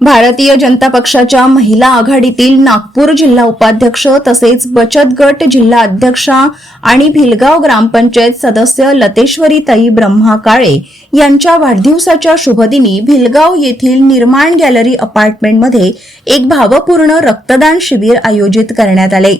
भारतीय जनता पक्षाच्या महिला आघाडीतील नागपूर जिल्हा उपाध्यक्ष तसेच बचत गट जिल्हा अध्यक्षा आणि भिलगाव ग्रामपंचायत सदस्य लतेश्वरीताई ब्रह्मा काळे यांच्या वाढदिवसाच्या शुभदिनी भिलगाव येथील निर्माण गॅलरी अपार्टमेंटमध्ये एक भावपूर्ण रक्तदान शिबिर आयोजित करण्यात आले.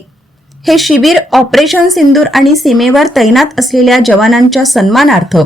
हे शिबिर ऑपरेशन सिंदूर आणि सीमेवर तैनात असलेल्या जवानांच्या सन्मानार्थ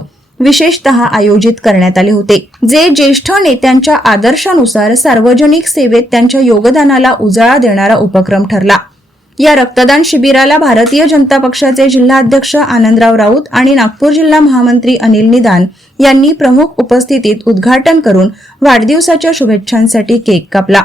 विशेषत आयोजित करण्यात आले होते. जे ज्येष्ठ नेत्यांच्या आदर्शानुसार सार्वजनिक सेवेत त्यांच्या योगदानाला उजाळा देणारा उपक्रम ठरला. या रक्तदान शिबिराला भारतीय जनता पक्षाचे जिल्हाध्यक्ष आनंदराव राऊत आणि नागपूर जिल्हा महामंत्री अनिल निदान यांनी प्रमुख उपस्थितीत उद्घाटन करून वाढदिवसाच्या शुभेच्छांसाठी केक कापला.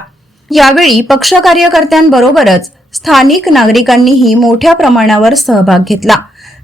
यावेळी पक्ष कार्यकर्त्यांबरोबरच स्थानिक नागरिकांनीही मोठ्या प्रमाणावर सहभाग घेतला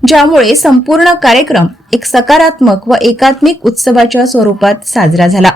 ज्यामुळे संपूर्ण कार्यक्रम एक सकारात्मक व एकात्मिक उत्सवाच्या स्वरूपात साजरा झाला.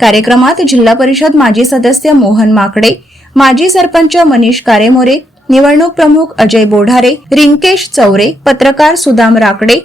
कार्यक्रमात जिल्हा परिषद माजी सदस्य मोहन माकडे माजी सरपंच मनीष कारेमोरे निवडणूक प्रमुख अजय बोढारे रिंकेश चौरे पत्रकार सुदाम राकडे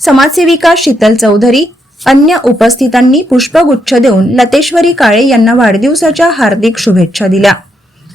समाजसेविका शीतल चौधरी अन्य उपस्थितांनी पुष्पगुच्छ देऊन लतेश्वरी काळे यांना वाढदिवसाच्या हार्दिक शुभेच्छा दिल्या.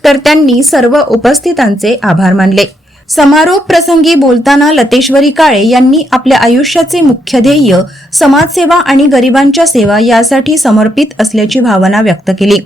तर त्यांनी सर्व उपस्थितांचे आभार मानले. समारोप प्रसंगी बोलताना लतेश्वरी काळे यांनी आपल्या आयुष्याचे मुख्य ध्येय समाजसेवा आणि गरिबांच्या सेवा यासाठी समर्पित असल्याची भावना व्यक्त केली.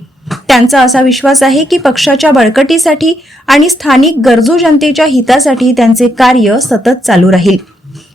त्यांचा असा विश्वास आहे की पक्षाच्या बळकटीसाठी आणि स्थानिक गरजू जनतेच्या हितासाठी त्यांचे कार्य सतत चालू राहील.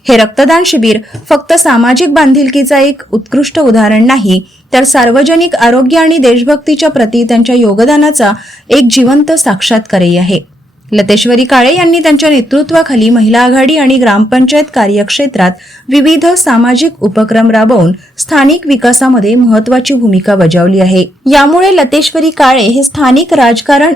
हे रक्तदान शिबिर फक्त सामाजिक बांधिलकीचा एक उत्कृष्ट उदाहरण नाही तर सार्वजनिक आरोग्य आणि देशभक्तीच्या प्रती त्यांच्या योगदानाचा एक जिवंत साक्षात्कारही आहे. लतेश्वरी काळे यांनी त्यांच्या नेतृत्वाखाली महिला आघाडी आणि ग्रामपंचायत कार्यक्षेत्रात विविध सामाजिक उपक्रम राबवून स्थानिक विकासामध्ये महत्वाची भूमिका बजावली आहे. यामुळे लतेश्वरी काळे हे स्थानिक राजकारण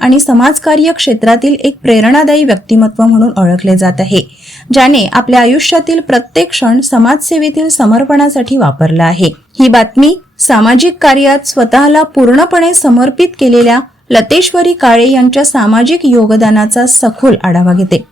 आणि समाजकार्य क्षेत्रातील एक प्रेरणादायी व्यक्तिमत्व म्हणून ओळखले जात आहे ज्याने आपल्या आयुष्यातील प्रत्येक क्षण समाजसेवेतील समर्पणासाठी वापरला आहे. ही बातमी सामाजिक कार्यात स्वतःला पूर्णपणे समर्पित केलेल्या लतेश्वरी काळे यांच्या सामाजिक योगदानाचा सखोल आढावा घेते.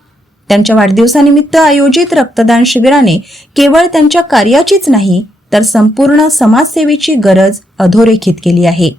त्यांच्या वाढदिवसानिमित्त आयोजित रक्तदान शिबिराने केवळ त्यांच्या कार्याचीच नाही तर संपूर्ण समाजसेवेची गरज अधोरेखित केली आहे.